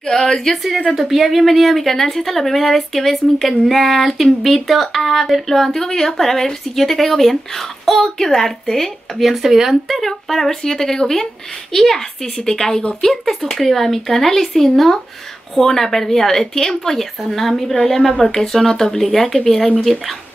Yo soy de Tantopía, bienvenido a mi canal. Si esta es la primera vez que ves mi canal Te invito a ver los antiguos videos para ver si yo te caigo bien O quedarte viendo este video entero para ver si yo te caigo bien. Y así si te caigo bien te suscribas a mi canal Y si no, juego una pérdida de tiempo Y eso no es mi problema porque yo no te obligué a que vieras mi video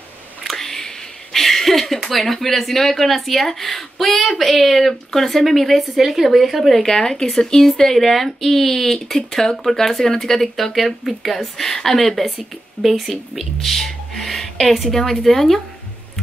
bueno, pero si no me conocías, puedes eh, conocerme en mis redes sociales que les voy a dejar por acá, que son Instagram y TikTok, porque ahora soy una chica TikToker because I'm a basic, basic bitch. Eh, si tengo 23 años,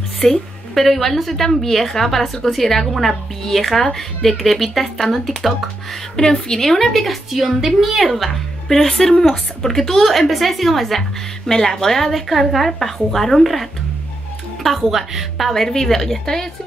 sí, pero igual no soy tan vieja para ser considerada como una vieja decrépita estando en TikTok. Pero en fin, es una aplicación de mierda. Pero es hermosa, porque tú empecé a decir como ya, me la voy a descargar para jugar un rato para jugar, para ver videos. Y estoy así,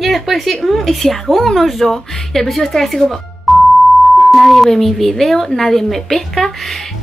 y después sí, mm, y si hago uno yo. Y al principio estoy así como... Nadie ve mis videos, nadie me pesca,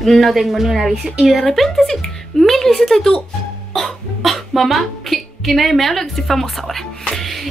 no tengo ni una visita. Y de repente sí, mil visitas y tú... Oh, oh, mamá, que, que nadie me habla, que soy famosa ahora.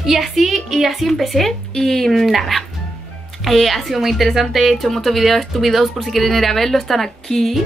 Y así, y así empecé y nada. Eh, ha sido muy interesante, he hecho muchos videos estúpidos por si quieren ir a verlo, están aquí.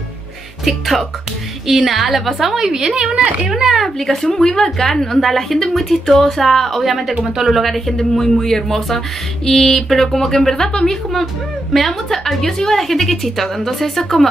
TikTok Y nada, la pasamos muy bien Es una, es una aplicación muy bacán onda, La gente es muy chistosa Obviamente como en todos los lugares gente muy muy hermosa y Pero como que en verdad para mí es como mm, Me da mucha... Yo sigo a la gente que es chistosa Entonces eso es como...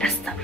Ya está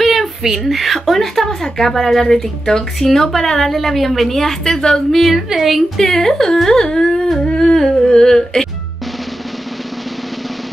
pero en fin, hoy no estamos acá para hablar de TikTok, sino para darle la bienvenida a este 2020.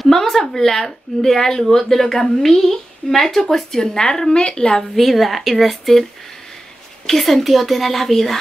Vamos a hablar de algo de lo que a mí me ha hecho cuestionarme la vida y decir, ¿qué sentido tiene la vida?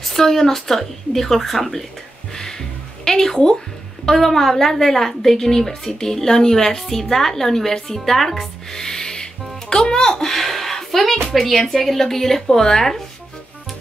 ¿Soy o no soy? Dijo el Hamlet. Anywho, hoy vamos a hablar de la The University, la universidad, la Universitarks. ¿Cómo fue mi experiencia? ¿Qué es lo que yo les puedo dar?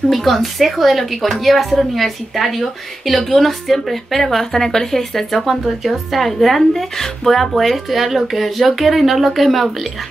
Mi consejo de lo que conlleva ser universitario y lo que uno siempre espera cuando está en el colegio es yo cuando yo sea grande voy a poder estudiar lo que yo quiero y no lo que me obliga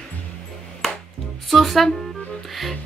Susan,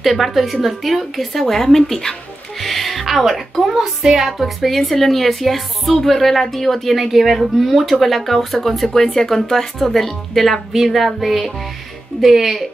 te parto diciendo el tiro que esa weá es mentira. Ahora, como sea tu experiencia en la universidad es súper relativo, tiene que ver mucho con la causa-consecuencia, con todo esto de, de la vida, de, de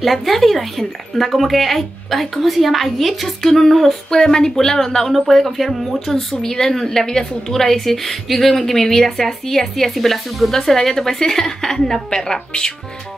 la vida en general, onda, como que hay, hay, ¿cómo se llama? Hay hechos que uno no los puede manipular, onda, uno puede confiar mucho en su vida, en la vida futura y decir, yo creo que mi vida sea así, así, así, pero la circunstancia de la vida te puede decir, una perra,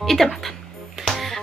y te matan.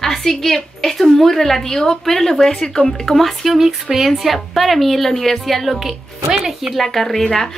Así que esto es muy relativo, pero les voy a decir cómo ha sido mi experiencia para mí en la universidad, lo que fue elegir la carrera,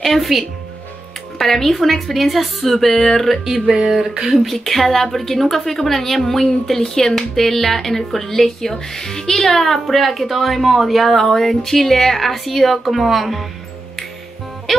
en fin para mí fue una experiencia súper, hiper complicada porque nunca fui como una niña muy inteligente en, la, en el colegio. Y la prueba que todos hemos odiado ahora en Chile ha sido como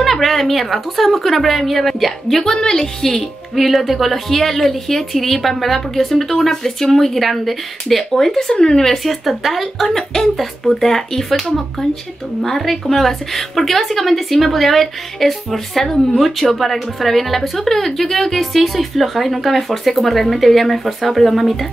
una prueba de mierda, todos sabemos que es una prueba de mierda. Ya, yo cuando elegí bibliotecología lo elegí de chiripa, en verdad Porque yo siempre tuve una presión muy grande de o entras a una universidad estatal o no entras, puta. Y fue como, conche tu marre, ¿cómo lo vas a hacer? Porque básicamente sí me podía haber esforzado mucho para que me fuera bien en la PSU Pero yo creo que sí soy floja y nunca me esforcé como realmente debería me esforzado, perdón mamita.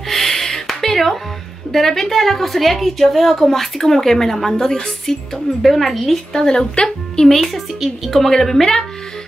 Pero de repente de la casualidad que yo veo como así como que me la mandó Diosito Veo una lista de la UTEP y me dice así, y, como que la primera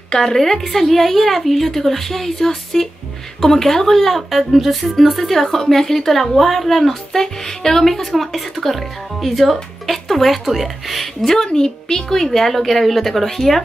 carrera que salía ahí era bibliotecología y yo así como que algo en la, eh, no sé, si bajó mi angelito la guarda, no sé y algo me dijo así como, esa es tu carrera y yo, esto voy a estudiar yo ni pico idea lo que era bibliotecología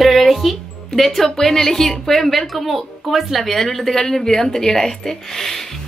pero lo elegí. De hecho pueden elegir, pueden ver cómo, cómo es la vida del bibliotecario en el video anterior a este.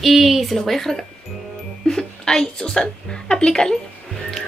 Y se los voy a dejar acá Ay, Susan, aplícale.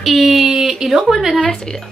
Y, y, luego vuelven a ver este video.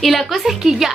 Y la cosa es que ya,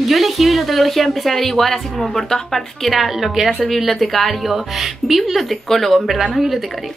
yo elegí bibliotecología, empecé a averiguar así como por todas partes que era lo que era ser bibliotecario, bibliotecólogo, en verdad, no bibliotecario.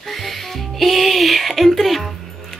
Y entré.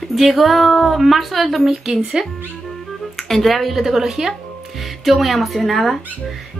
Llegó marzo del 2015, entré a bibliotecología. Yo muy emocionada,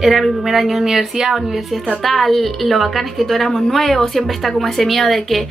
era mi primer año de universidad, universidad estatal, lo bacán es que todos éramos nuevos, siempre está como ese miedo de que,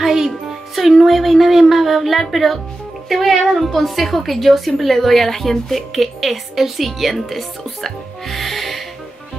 ay, soy nueva y nadie más va a hablar, pero te voy a dar un consejo que yo siempre le doy a la gente, que es el siguiente, Susan.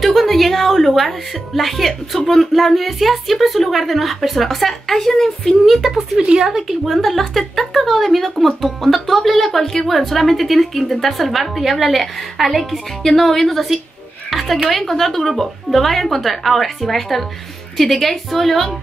Tú cuando llegas a un lugar, la, universidad siempre es un lugar de nuevas personas. O sea, hay una infinita posibilidad de que el weón de lo esté tan cagado de miedo como tú. Onda, tú háblale a cualquier weón, solamente tienes que intentar salvarte y háblale al X y anda moviéndote así hasta que vaya a encontrar tu grupo. Lo vaya a encontrar. Ahora, si va a estar... Si te quedáis solo,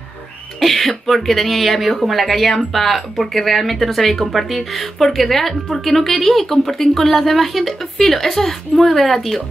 porque tenía amigos como la callampa, porque realmente no sabía compartir, porque real, porque no quería compartir con las demás gente. Filo, eso es muy relativo.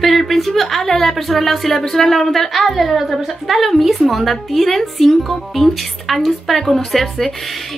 Pero al principio habla a la persona al lado, si la persona al lado no habla a la otra persona. Da lo mismo, onda, tienen cinco pinches años para conocerse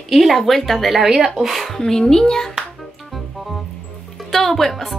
y las vueltas de la vida. Uff, mi niña, todo puede pasar.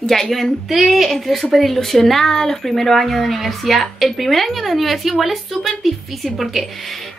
Ya, yo entré, entré súper ilusionada los primeros años de universidad. El primer año de universidad igual es súper difícil porque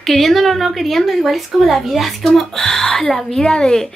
queriéndolo o no queriendo, igual es como la vida, así como ah, la vida de,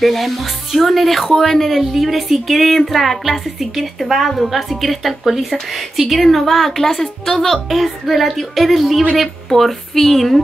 de, la emoción. Eres joven, eres libre, si quieres entrar a clases, si quieres te vas a drogar, si quieres te alcoholiza, si quieres no vas a clases, todo es relativo. Eres libre por fin.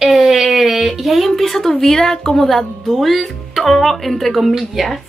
Eh, y ahí empieza tu vida como de adulto, entre comillas.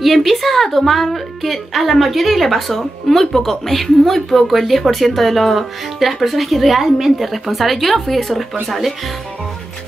Y empiezas a tomar, que a la mayoría le pasó, muy poco, es muy poco el 10% de, de las personas que realmente es responsable. Yo no fui eso responsable.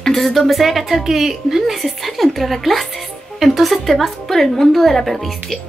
Entonces tú empecé a cachar que no es necesario entrar a clases. Entonces te vas por el mundo de la perdición.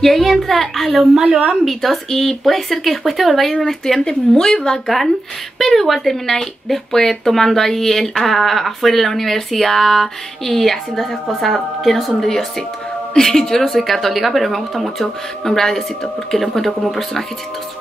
Y ahí entra a los malos ámbitos y puede ser que después te volváis un estudiante muy bacán, pero igual termináis después tomando ahí el, afuera de la universidad y haciendo esas cosas que no son de Diosito. yo no soy católica, pero me gusta mucho nombrar a Diosito porque lo encuentro como un personaje chistoso.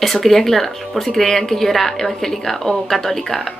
Eso quería aclarar, por si creían que yo era evangélica o católica.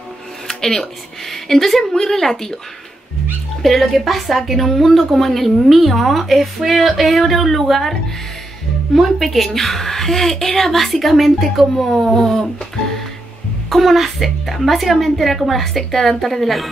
Anyways, entonces es muy relativo. Pero lo que pasa que en un mundo como en el mío, eh, fue, era un lugar muy pequeño. Eh, era básicamente como, como una secta. Básicamente era como la secta de Antares de la Luz.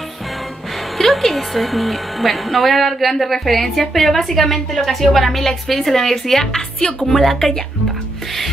Creo que eso es mi... Bueno, no voy a dar grandes referencias, pero básicamente lo que ha sido para mí la experiencia de la universidad ha sido como la callampa.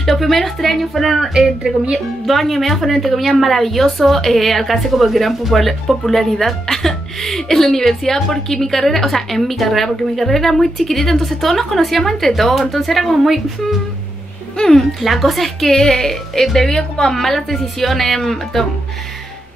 Los primeros tres años fueron, entre comillas, dos años y medio fueron entre comillas maravillosos. Eh, alcancé como gran popularidad en la universidad porque mi carrera, o sea, en mi carrera, porque mi carrera era muy chiquitita, entonces todos nos conocíamos entre todos, entonces era como muy... Mm, mm. La cosa es que eh, debido como a malas decisiones,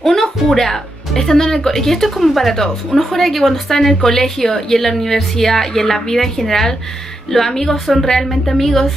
uno jura estando en el y esto es como para todos, uno jura que cuando está en el colegio y en la universidad y en la vida en general, los amigos son realmente amigos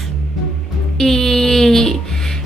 y,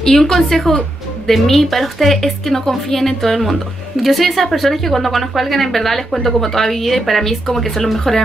y un consejo de mí para ustedes es que no confíen en todo el mundo. Yo soy de esas personas que cuando conozco a alguien en verdad les cuento como toda mi vida y para mí es como que son los mejores,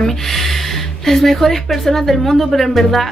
las mejores personas del mundo, pero en verdad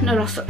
no lo son.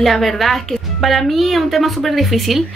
La verdad es que para mí es un tema súper difícil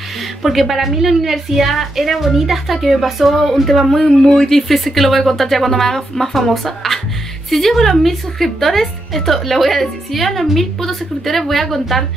porque para mí la universidad era bonita hasta que me pasó un tema muy muy difícil que lo voy a contar ya cuando me haga más famosa. Ah, si llego a los mil suscriptores, esto lo voy a decir, si llego a los mil putos suscriptores voy a contar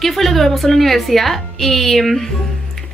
qué fue lo que me pasó en la universidad y mm,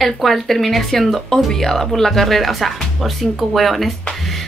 el cual terminé siendo odiada por la carrera, o sea, por cinco hueones.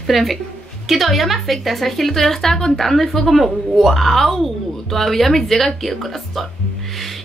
Pero en fin, que todavía me afecta, ¿sabes? Que el otro día lo estaba contando y fue como, wow, todavía me llega aquí el corazón.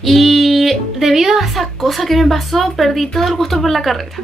Y debido a esa cosa que me pasó, perdí todo el gusto por la carrera.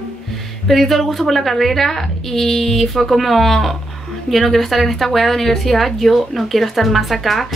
Perdí todo el gusto por la carrera y fue como, yo no quiero estar en esta weá de universidad, yo no quiero estar más acá.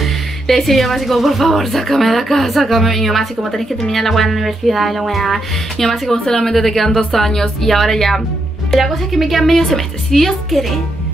Le decía a mi mamá así como, por favor, sácame de acá, sácame. Mi mamá así como, tenés que terminar la weá de la universidad, la weá. Mi mamá así como, solamente te quedan dos años y ahora ya. La cosa es que me quedan medio semestre. Si Dios quiere,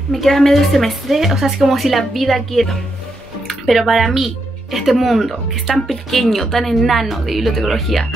me queda medio semestre, o sea, es como si la vida quiere. Pero para mí, este mundo, que es tan pequeño, tan enano de bibliotecología,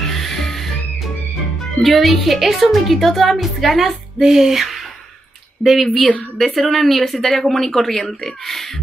yo dije, eso me quitó todas mis ganas de de vivir, de ser una universitaria común y corriente.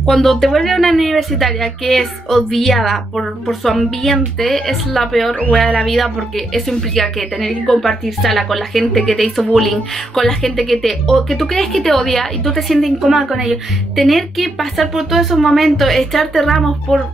Cuando te vuelves una universitaria que es odiada por, por su ambiente, es la peor hueá de la vida porque eso implica que tener que compartir sala con la gente que te hizo bullying, con la gente que te o, que tú crees que te odia y tú te sientes incómoda con ellos. Tener que pasar por todos esos momentos, echarte ramos por,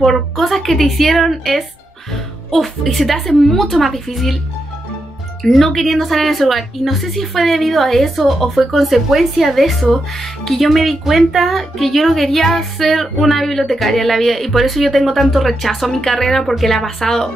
por cosas que te hicieron es... Uf, y se te hace mucho más difícil no queriendo salir en ese lugar. Y no sé si fue debido a eso o fue consecuencia de eso que yo me di cuenta que yo no quería ser una bibliotecaria en la vida. Y por eso yo tengo tanto rechazo a mi carrera porque la ha pasado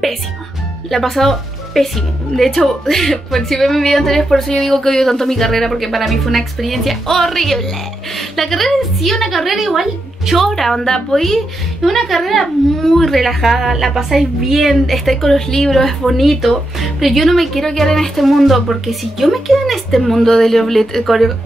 pésimo. La ha pasado pésimo. De hecho, pues, si ven mi video anterior, por eso yo digo que odio tanto mi carrera, porque para mí fue una experiencia horrible. La carrera en sí, una carrera igual chora, onda, podéis, es una carrera muy relajada, la pasáis bien, estáis con los libros, es bonito, Pero yo no me quiero quedar en este mundo porque si yo me quedo en este mundo de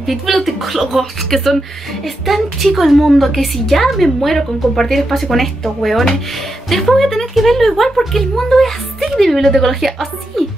bibliotecólogos que son... Es tan chico el mundo que si ya me muero con compartir espacio con estos weones, después voy a tener que verlo igual porque el mundo es así de bibliotecología, así.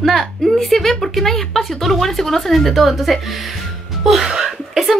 Nada, ni se ve porque no hay espacio, todos los weones se conocen entre todos, entonces... es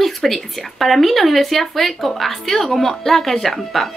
mi experiencia. Para mí la universidad fue, ha sido como la callampa.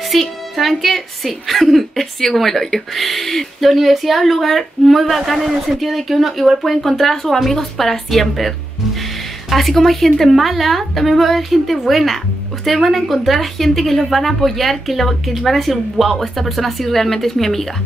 Sí, ¿saben qué? Sí, he sido como el hoyo. La universidad es un lugar muy bacán en el sentido de que uno igual puede encontrar a sus amigos para siempre. Así como hay gente mala, también va a haber gente buena. Ustedes van a encontrar a gente que los van a apoyar, que, lo, que van a decir, wow, esta persona sí realmente es mi amiga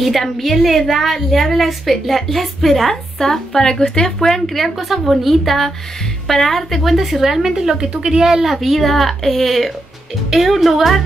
y también le da, le abre la, esperanza para que ustedes puedan crear cosas bonitas, para darte cuenta si realmente es lo que tú querías en la vida. Eh, es un lugar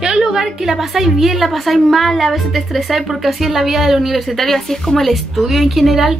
es un lugar que la pasáis bien, la pasáis mal, a veces te estresáis porque así es la vida del universitario, así es como el estudio en general.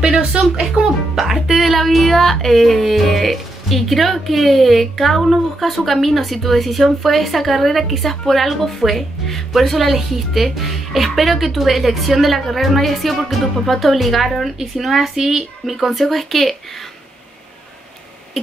Pero son, es como parte de la vida eh, y creo que cada uno busca su camino. Si tu decisión fue esa carrera, quizás por algo fue. Por eso la elegiste. Espero que tu elección de la carrera no haya sido porque tus papás te obligaron. Y si no es así, mi consejo es que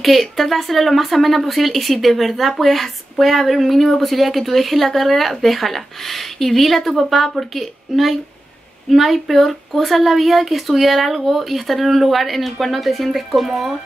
que trata de hacerlo lo más amena posible y si de verdad puedes, puede haber un mínimo de posibilidad que tú dejes la carrera, déjala. Y dile a tu papá porque no hay, no hay peor cosa en la vida que estudiar algo y estar en un lugar en el cual no te sientes cómodo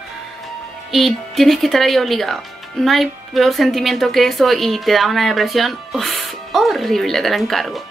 y tienes que estar ahí obligado. No hay peor sentimiento que eso y te da una depresión horrible, te la encargo.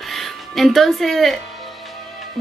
Entonces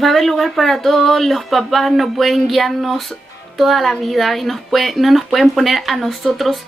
va a haber lugar para todos, los papás no pueden guiarnos toda la vida y nos no nos pueden poner a nosotros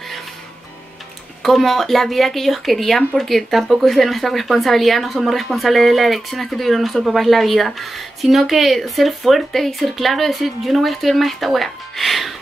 como la vida que ellos querían porque tampoco es de nuestra responsabilidad, no somos responsables de las elecciones que tuvieron nuestros papás la vida, sino que ser fuerte y ser claro y decir yo no voy a estudiar más esta wea.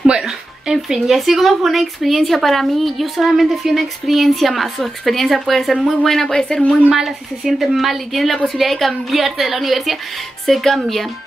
Bueno, en fin, y así como fue una experiencia para mí, yo solamente fui una experiencia más. Su experiencia puede ser muy buena, puede ser muy mala. Si se sienten mal y tienen la posibilidad de cambiarte de la universidad, se cambian.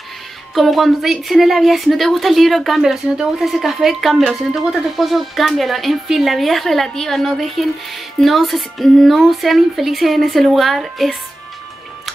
Como cuando te dicen en la vida, si no te gusta el libro, cámbialo. Si no te gusta ese café, cámbialo. Si no te gusta tu esposo, cámbialo. En fin, la vida es relativa. No dejen, no, no sean infelices en ese lugar. Es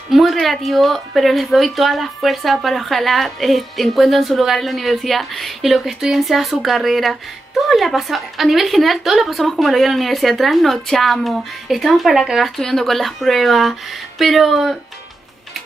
muy relativo, pero les doy toda la fuerza para ojalá eh, encuentren su lugar en la universidad y lo que estudien sea su carrera. Todo la pasamos, a nivel general, todos lo pasamos como lo vi en la universidad. Trasnochamos, estamos para la cagada estudiando con las pruebas, pero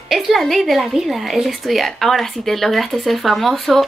es la ley de la vida el estudiar. Ahora, si te lograste ser famoso,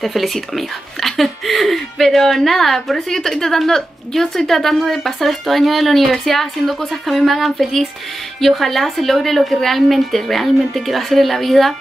te felicito, amiga. Pero nada, por eso yo estoy tratando, yo estoy tratando de pasar estos años de la universidad haciendo cosas que a mí me hagan feliz y ojalá se logre lo que realmente, realmente quiero hacer en la vida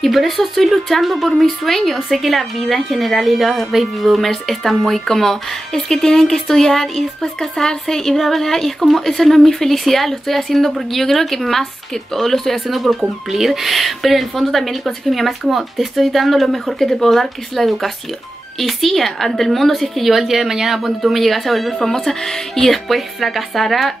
y por eso estoy luchando por mis sueños. Sé que la vida en general y los baby boomers están muy como, es que tienen que estudiar y después casarse y bla bla bla. Y es como, eso no es mi felicidad, lo estoy haciendo porque yo creo que más que todo lo estoy haciendo por cumplir. Pero en el fondo también el consejo de mi mamá es como, te estoy dando lo mejor que te puedo dar, que es la educación. Y sí, ante el mundo, si es que yo el día de mañana, cuando tú me llegas a volver famosa y después fracasara,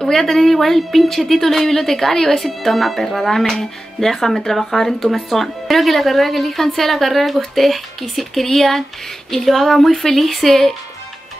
voy a tener igual el pinche título de bibliotecario y voy a decir, toma perra, dame, déjame trabajar en tu mesón. Espero que la carrera que elijan sea la carrera que ustedes querían y lo haga muy felices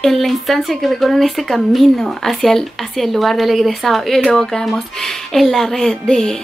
en la instancia que recorren ese camino hacia el, hacia el lugar del egresado y luego caemos en la red de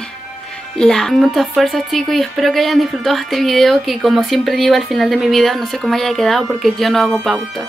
la muchas fuerzas chicos y espero que hayan disfrutado este video que como siempre digo al final de mi video no sé cómo haya quedado porque yo no hago pauta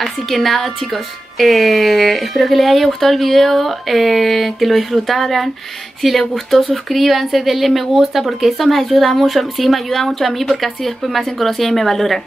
así que nada chicos eh, espero que les haya gustado el video, eh, que lo disfrutaran. Si les gustó, suscríbanse, denle me gusta, porque eso me ayuda mucho. Sí, me ayuda mucho a mí, porque así después me hacen conocida y me valoran.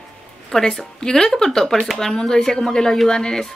Por eso. Yo creo que por todo, por eso todo el mundo dice como que lo ayudan en eso.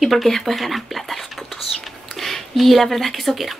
Y porque después ganan plata los putos. Y la verdad es que eso quiero.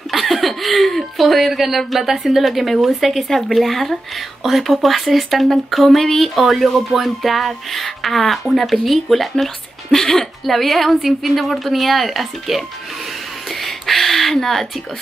Poder ganar plata haciendo lo que me gusta, que es hablar. O después puedo hacer stand-up comedy. O luego puedo entrar a una película. No lo sé. la vida es un sinfín de oportunidades, así que... Nada chicos,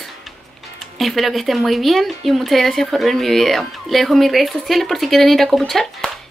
espero que estén muy bien y muchas gracias por ver mi video. Les dejo mis redes sociales por si quieren ir a copuchar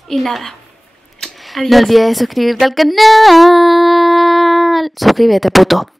y nada. Adiós. No olvides suscribirte al canal. Suscríbete, puto.